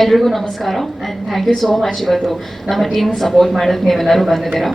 ಎಲ್ರಿಗೂ ನಮಸ್ಕಾರ and thank you so much ಇವತ್ತು ನಮ್ಮ ಟೀಮ್ ಸಪೋರ್ಟ್ ಮಾಡೋಕ್ಕೆ ನೀವೆಲ್ಲರೂ ಬಂದಿದ್ದೀರಾ.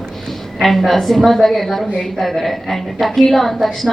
ಆ್ಯಂಡ್ ಸಿನಿಮಾದ ಬಗ್ಗೆ ಎಲ್ಲರೂ ಹೇಳ್ತಾ ಇದ್ದಾರೆ. ಆ್ಯಂಡ್ ಟಕೀಲಾ ಅಂದ ತಕ್ಷಣ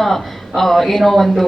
ಏನೋ ಒಂದು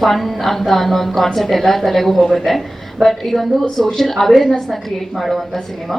ಫನ್ ಅಂತ ಅನ್ನೋ ಒಂದು ಕಾನ್ಸೆಪ್ಟ್ ಎಲ್ಲ ತಲೆಗೂ ಹೋಗುತ್ತೆ. ಬಟ್ ಇದೊಂದು ಸೋಷಿಯಲ್ ಅವೇರ್ನೆಸ್ನ ಕ್ರಿಯೇಟ್ ಮಾಡುವಂಥ ಸಿನಿಮಾ.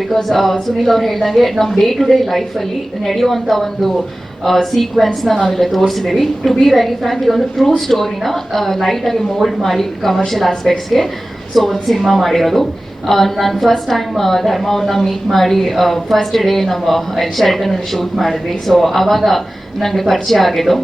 ಬಿಕಾಸ್ ಸುನಿಲ್ ಅವ್ರು ಹೇಳ್ದಂಗೆ ನಮ್ಮ ಡೇ ಟು ಡೇ ಲೈಫಲ್ಲಿ ನಡೆಯುವಂಥ ಒಂದು ಸೀಕ್ವೆನ್ಸ್ನ ನಾವಿಲ್ಲಿ ತೋರಿಸಿದ್ದೀವಿ. ಟು ಬಿ ವೆರಿ ಫ್ರಾಂಕ್ ಇದೊಂದು ಟ್ರೂ ಸ್ಟೋರಿನ ಲೈಟಾಗಿ ಮೋಲ್ಡ್ ಮಾಡಿ ಕಮರ್ಷಿಯಲ್ ಆಸ್ಪೆಕ್ಟ್ಸ್ಗೆ ಸೊ ಒಂದು ಸಿನಿಮಾ ಮಾಡಿರೋದು. ನಾನು ಫಸ್ಟ್ ಟೈಮ್ ಧರ್ಮವನ್ನ ಮೀಟ್ ಮಾಡಿ ಫಸ್ಟ್ ಡೇ ನಮ್ಮ ಶರ್ಟನಲ್ಲಿ ಶೂಟ್ ಮಾಡಿದ್ವಿ. ಸೊ ಅವಾಗ ನನಗೆ ಪರಿಚಯ ಆಗಿದ್ದು.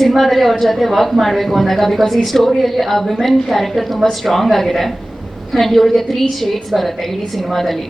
ಸಿನಿಮಾದಲ್ಲಿ ಅವ್ರ ಜೊತೆ ವರ್ಕ್ ಮಾಡಬೇಕು ಅಂದಾಗ ಬಿಕಾಸ್ ಈ ಸ್ಟೋರಿಯಲ್ಲಿ ಆ ವಿಮೆನ್ ಕ್ಯಾರೆಕ್ಟರ್ ತುಂಬ ಸ್ಟ್ರಾಂಗ್ ಆಗಿದೆ. ಆ್ಯಂಡ್ ಇವಳಿಗೆ ತ್ರೀ ಶೇಡ್ಸ್ ಬರುತ್ತೆ ಇಡೀ ಸಿನಿಮಾದಲ್ಲಿ.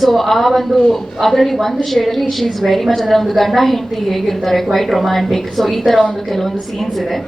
ಸೊ ಆ ಒಂದು, ಅದರಲ್ಲಿ ಒಂದು ಶೇಡಲ್ಲಿ ಶೀ ಇಸ್ ವೆರಿ ಮಚ್ ಅಂದರೆ ಒಂದು ಗಂಡ ಹೆಂಡತಿ ಹೇಗಿರ್ತಾರೆ ಕ್ವೈಟ್ ರೊಮ್ಯಾಂಟಿಕ್ ಸೊ ಈ ಥರ ಒಂದು ಕೆಲವೊಂದು ಸೀನ್ಸ್ ಇದೆ.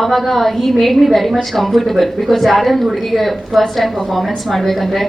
ಆವಾಗ he made me very much comfortable because ಯಾವುದೇ ಒಂದು ಹುಡುಗಿಗೆ ಫಸ್ಟ್ ಟೈಮ್ ಪರ್ಫಾರ್ಮೆನ್ಸ್ ಮಾಡಬೇಕಂದ್ರೆ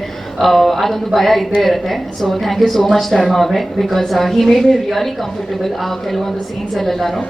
ಅದೊಂದು ಭಯ ಇದ್ದೇ ಇರುತ್ತೆ. So thank you so much Dharma ಅವರೇ because he made me really comfortable ಆ ಕೆಲವೊಂದು ಸೀನ್ಸಲ್ಲೆಲ್ಲಾನು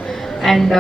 ಆ್ಯಂಡ್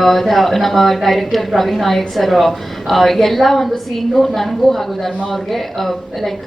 ನಮ್ಮ ಡೈರೆಕ್ಟರ್ ಪ್ರವೀಣ್ ನಾಯಕ್ ಸರ್ ಎಲ್ಲ ಒಂದು ಸೀನು ನನಗೂ ಹಾಗೂ ಧರ್ಮ ಅವ್ರಿಗೆ ಲೈಕ್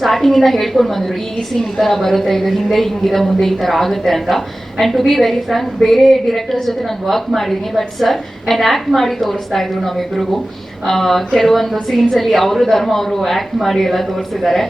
ಸ್ಟಾರ್ಟಿಂಗಿಂದ ಹೇಳ್ಕೊಂಡು ಬಂದರು, ಈ ಸೀನ್ ಈ ಥರ ಬರುತ್ತೆ, ಇದು ಹಿಂದೆ ಹಿಂಗಿದೆ ಮುಂದೆ ಈ ಥರ ಆಗುತ್ತೆ ಅಂತ. And to be very frank ಬೇರೆ ಡಿರೆಕ್ಟರ್ಸ್ ಜೊತೆ ನಾನು ವರ್ಕ್ ಮಾಡಿದ್ದೀನಿ ಬಟ್ ಸರ್ ಆ್ಯಂಡ್ ಆ್ಯಕ್ಟ್ ಮಾಡಿ ತೋರಿಸ್ತಾ ಇದ್ರು ನಮ್ಮಿಬ್ರಿಗೂ ಆ, ಕೆಲವೊಂದು ಸೀನ್ಸ್ ಅಲ್ಲಿ ಅವರು ಧರ್ಮ ಅವರು ಆಕ್ಟ್ ಮಾಡಿ ಎಲ್ಲ ತೋರಿಸಿದ್ದಾರೆ.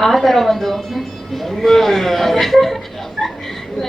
ಆ ತರ ಒಂದು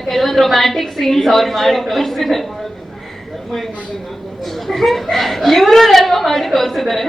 ಕೆಲವೊಂದು ರೊಮ್ಯಾಂಟಿಕ್ ಸೀನ್ಸ್ ಅವ್ರು ಮಾಡಿ ತೋರಿಸಿದ್ದಾರೆ. ಇವರು ಧರ್ಮ ಮಾಡಿ ತೋರಿಸಿದ್ದಾರೆ.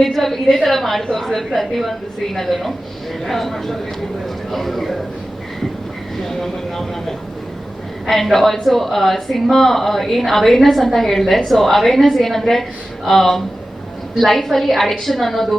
ನಿಜವಾಗ್ಲೂ ಇದೇ ತರ ಮಾಡಿ ತೋರಿಸಿದ್ರೆ ಪ್ರತಿ ಸೀನ್ ಅದನ್ನು ಅಂಡ್ ಆಲ್ಸೋ ಸಿನಿಮಾ ಏನ್ ಅವೇರ್ನೆಸ್ ಅಂತ ಹೇಳಿದೆ. ಸೊ ಅವೇರ್ನೆಸ್ ಏನಂದ್ರೆ ಲೈಫಲ್ಲಿ ಅಡಿಕ್ಷನ್ ಅನ್ನೋದು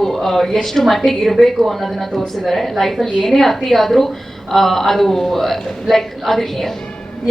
ಎಷ್ಟು ಮಟ್ಟಿಗೆ ಇರಬೇಕು ಅನ್ನೋದನ್ನ ತೋರಿಸಿದ್ದಾರೆ. ಲೈಫಲ್ಲಿ ಏನೇ ಅತಿ ಆದ್ರೂ ಅದು ಲೈಕ್ ಅದು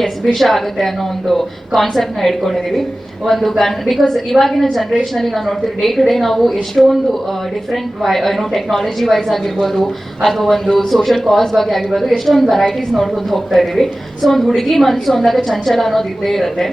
ಎಸ್ ವಿಷ ಆಗುತ್ತೆ ಅನ್ನೋ ಒಂದು ಕಾನ್ಸೆಪ್ಟ್ನ ಇಟ್ಕೊಂಡಿದೀವಿ ಒಂದು ಗನ್ ಬಿಕಾಸ್ ಇವಾಗಿನ ಜನರೇಷನ್ ಅಲ್ಲಿ ನಾವು ನೋಡ್ತೀವಿ ಡೇ ಟು ಡೇ ನಾವು ಎಷ್ಟೊಂದು ಡಿಫ್ರೆಂಟ್ ಏನೋ ಟೆಕ್ನಾಲಜಿ ವೈಸ್ ಆಗಿರ್ಬೋದು, ಅಥವಾ ಒಂದು ಸೋಷಿಯಲ್ ಕಾಸ್ ಬಗ್ಗೆ ಆಗಿರ್ಬೋದು, ಎಷ್ಟೊಂದು ವೆರೈಟೀಸ್ ನೋಡ್ಕೊಂಡು ಹೋಗ್ತಾ ಇದೀವಿ ಸೊ ಒಂದು ಹುಡುಗಿ ಮನಸ್ಸು ಅಂದಾಗ ಚಂಚಲ ಅನ್ನೋದು ಇದ್ದೇ ಇರುತ್ತೆ.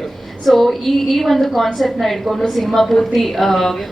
ಸೊ ಈ ಈ ಒಂದು ಕಾನ್ಸೆಪ್ಟ್ನ ಇಟ್ಕೊಂಡು ಸಿನಿಮಾ ಪೂರ್ತಿ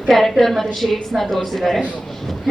ಕ್ಯಾರೆಕ್ಟರ್ ಮತ್ತೆ ಶೇಡ್ಸ್ನ ತೋರಿಸಿದ್ದಾರೆ.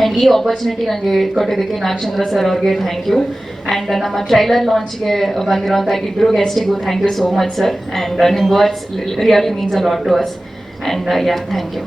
ಅಂಡ್ ಈ ಆಪರ್ಚುನಿಟಿ ನನಗೆ ಕೊಟ್ಟಿದ್ದಕ್ಕೆ ನಾಗಚಂದ್ರ ಸರ್ ಅವ್ರಿಗೆ ಥ್ಯಾಂಕ್ ಯು ಆ್ಯಂಡ್ ನಮ್ಮ ಟ್ರೈಲರ್ ಲಾಂಚ್ಗೆ ಬಂದಿರುವಂತ ಇಬ್ಬರು ಗೆಸ್ಟಿಗೂ thank you so much sir and ನಿಮ್ಮ words really means a lot to us and yeah thank you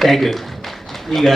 thank you ಈಗ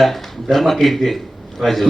ಧರ್ಮ ಕೀರ್ತಿ ರಾಜು.